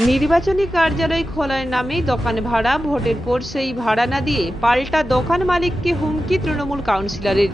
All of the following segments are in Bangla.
নির্বাচনী কার্যালয় খোলার নামে দোকান ভাড়া, ভোটের পর সেই ভাড়া না দিয়ে পাল্টা দোকান মালিককে হুমকি তৃণমূল কাউন্সিলরের।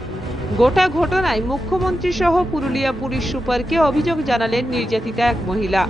গোটা ঘটনায় মুখ্যমন্ত্রী সহ পুরুলিয়া পুলিশ সুপারকে অভিযোগ জানালেন নির্যাতিতা এক মহিলা।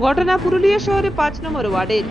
ঘটনা পুরুলিয়া শহরে পাঁচ নম্বর ওয়ার্ডের।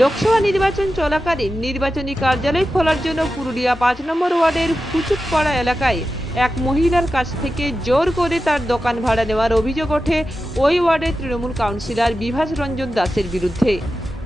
লোকসভা নির্বাচন চলাকালীন নির্বাচনী কার্যালয় খোলার জন্য পুরুলিয়া পাঁচ নম্বর ওয়ার্ডের ফুচুকপাড়া এলাকায় এক মহিলার কাছ থেকে জোর করে তার দোকান ভাড়া নেওয়ার অভিযোগ ওঠে। ওই ওয়ার্ডের তৃণমূল কাউন্সিলর বিভাস রঞ্জন দাসের বিরুদ্ধে।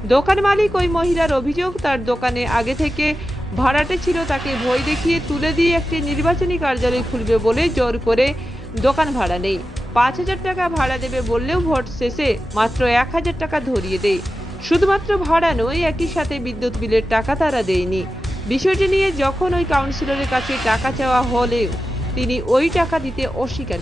দোকান মালিক ওই মহিলার অভিযোগ, তার দোকানে আগে থেকে ভাড়াটে ছিল, তাকে ভয় দেখিয়ে তুলে দিয়ে একটি নির্বাচনী কার্যালয় খুলবে বলে জোর করে দোকান ভাড়া নেই। পাঁচ হাজার টাকা ভাড়া দেবে বললেও ভোট শেষে মাত্র এক হাজার টাকা ধরিয়ে দেয়। শুধুমাত্র ভাড়া নয়, একই সাথে বিদ্যুৎ বিলের টাকা তারা দেয়নি। বিষয়টি নিয়ে যখন ওই কাউন্সিলরের কাছে টাকা চাওয়া হলেও তিনি ওই টাকা দিতে অস্বীকার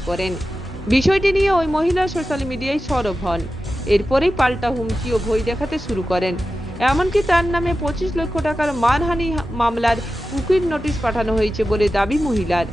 করেন। বিষয়টি নিয়ে ওই মহিলা সোশ্যাল মিডিয়ায় সরব হন। এরপরেই পাল্টা হুমকি ও ভয় দেখাতে শুরু করেন। এমনকি তার নামে পঁচিশ লক্ষ টাকার মানহানি মামলার উকিল নোটিশ পাঠানো হয়েছে বলে দাবি মহিলার।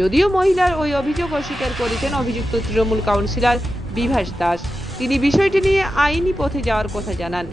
যদিও মহিলার ওই অভিযোগ অস্বীকার করেছেন অভিযুক্ত তৃণমূল কাউন্সিলর বিভাস দাস। তিনি বিষয়টি নিয়ে আইনি পথে যাওয়ার কথা জানান।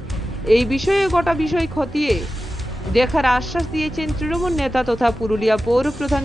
এই বিষয়ে গোটা বিষয় খতিয়ে দেখার আশ্বাস দিয়েছেন তৃণমূল নেতা তথা পুরুলিয়া পৌর প্রধান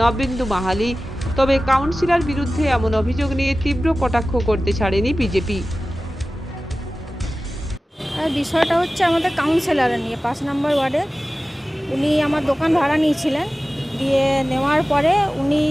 নবেন্দু মাহালি। তবে কাউন্সিলর বিরুদ্ধে এমন অভিযোগ নিয়ে তীব্র কটাক্ষ করতে ছাড়েনি বিজেপি। বিষয়টা হচ্ছে আমাদের কাউন্সিলরের নিয়ে, পাঁচ নম্বর ওয়ার্ডে। উনি আমার দোকান ভাড়া নিয়েছিলেন, দিয়ে নেওয়ার পরে উনি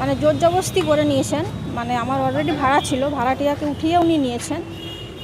মানে জোর জবস্তি করে নিয়েছেন মানে আমার অলরেডি ভাড়া ছিল, ভাড়াটিয়াকে উঠিয়ে উনি নিয়েছেন।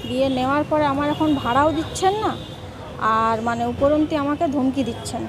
দিয়ে নেওয়ার পরে আমার এখন ভাড়াও দিচ্ছেন না, আর মানে উপরন্তি আমাকে ধমকি দিচ্ছেন।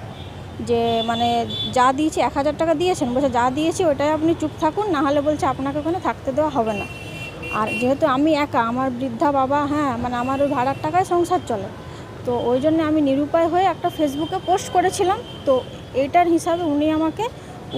যে মানে যা দিয়েছি এক হাজার টাকা দিয়েছেন, বলছে যা দিয়েছি ওটাই আপনি চুপ থাকুন, না হলে বলছে আপনাকে ওখানে থাকতে দেওয়া হবে না। আর যেহেতু আমি একা, আমার বৃদ্ধা বাবা হ্যাঁ মানে আমার ওই ভাড়ার টাকায় সংসার চলে। তো ওই জন্য আমি নিরুপায় হয়ে একটা ফেসবুকে পোস্ট করেছিলাম। তো এইটার হিসাবে উনি আমাকে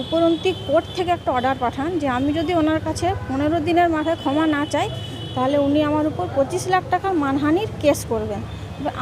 উপরন্তি কোর্ট থেকে একটা অর্ডার পাঠান যে আমি যদি ওনার কাছে পনেরো দিনের মাথায় ক্ষমা না চাই, তাহলে উনি আমার উপর পঁচিশ লাখ টাকা মানহানির কেস করবেন।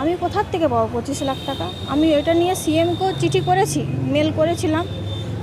আমি কোথার থেকে পাবো পঁচিশ লাখ টাকা? আমি এটা নিয়ে সিএমকেও চিঠি করেছি মেল করেছিলাম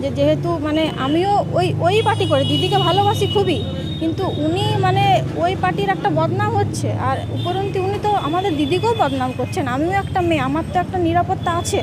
যে যেহেতু মানে আমিও ওই ওই পার্টি করে, দিদিকে ভালোবাসি খুবই, কিন্তু উনি মানে ওই পার্টির একটা বদনাম হচ্ছে। আর উপরন্তু উনি তো আমাদের দিদিকেও বদনাম করছেন, আমিও একটা মেয়ে, আমার তো একটা নিরাপত্তা আছে।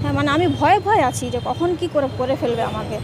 হ্যাঁ মানে আমি ভয়ে ভয়ে আছি যে কখন কি করে করে ফেলবে আমাকে।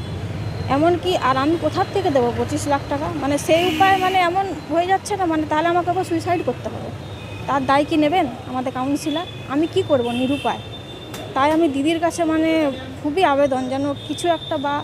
এমনকি আর আমি কোথার থেকে দেবো পঁচিশ লাখ টাকা? মানে সেই উপায় মানে এমন হয়ে যাচ্ছে না মানে তাহলে আমাকে আবার সুইসাইড করতে হবে। তার দায় কি নেবেন? আমাদের কাউন্সিলার আমি কি করব নিরুপায়? তাই আমি দিদির কাছে মানে খুবই আবেদন যেন কিছু একটা বা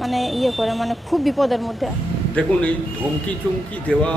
মানে ইয়ে করে মানে খুব বিপদের মধ্যে দেখুন, এই ধমকি চমকি দেওয়া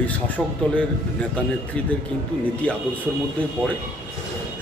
এই শাসক দলের নেতা নেত্রীদের কিন্তু নীতি আদর্শের মধ্যেই পড়ে।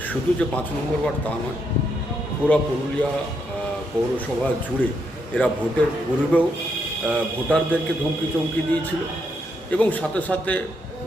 শুধু যে পাঁচ নম্বর বার তা নয়, পুরা পুরুলিয়া পৌরসভা জুড়ে এরা ভোটের পূর্বেও ভোটারদেরকে ধমকি চমকি দিয়েছিল এবং সাথে সাথে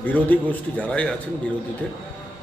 বিরোধী গোষ্ঠী যারাই আছেন বিরোধীতে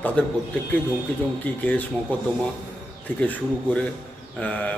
তাদের প্রত্যেককেই ধমকি চমকি কেস মকদ্দমা থেকে শুরু করে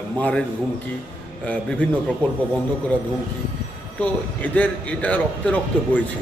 মারের আহ, বিভিন্ন প্রকল্প বন্ধ করার ধমকি। তো এদের এটা রক্তে রক্তে বইছে।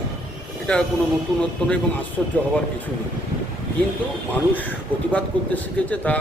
এটা কোনো নতুনত্ব নেই এবং আশ্চর্য হওয়ার কিছু নেই। কিন্তু মানুষ প্রতিবাদ করতে শিখেছে তা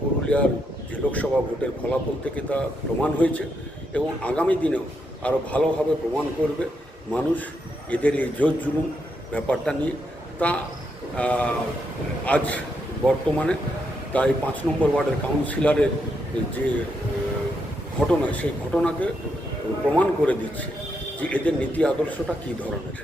পুরুলিয়ার যে লোকসভা ভোটের ফলাফল থেকে তা প্রমাণ হয়েছে এবং আগামী দিনেও আরও ভালোভাবে প্রমাণ করবে। মানুষ এদের এই জোর জুলুম ব্যাপারটা নিয়ে। তা আজ বর্তমানে তাই পাঁচ নম্বর ওয়ার্ডের কাউন্সিলরের যে ঘটনা, সেই ঘটনাকে প্রমাণ করে দিচ্ছে যে এদের নীতি আদর্শটা কী ধরনের।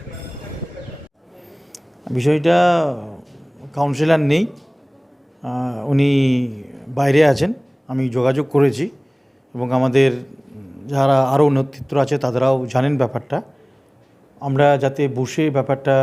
বিষয়টা কাউন্সিলর নেই উনি বাইরে আছেন, আমি যোগাযোগ করেছি এবং আমাদের যারা আরও নেতৃত্ব আছে তাদেরাও জানেন ব্যাপারটা। আমরা যাতে বসে ব্যাপারটা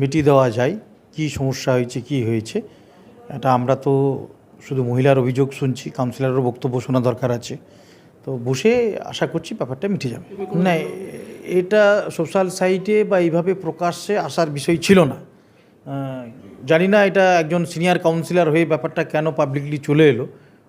মিটিয়ে দেওয়া যায়, কি সমস্যা হয়েছে, কি হয়েছে, এটা আমরা তো শুধু মহিলার অভিযোগ শুনছি, কাউন্সিলরেরও বক্তব্য শোনা দরকার আছে। তো বসে আশা করছি ব্যাপারটা মিটে যাবে। না, এটা সোশ্যাল সাইটে বা এইভাবে প্রকাশ্যে আসার বিষয় ছিল না। জানি না এটা একজন সিনিয়র কাউন্সিলর হয়ে ব্যাপারটা কেন পাবলিকলি চলে এলো।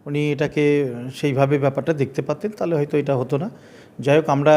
উনি এটাকে সেইভাবে ব্যাপারটা দেখতে পারতেন, তাহলে হয়তো এটা হতো না। যাই হোক, আমরা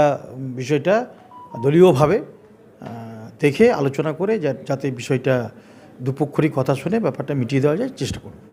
বিষয়টা দলীয়ভাবে দেখে আলোচনা করে যাতে বিষয়টা দুপক্ষরই কথা শুনে ব্যাপারটা মিটিয়ে দেওয়া যায় চেষ্টা করব।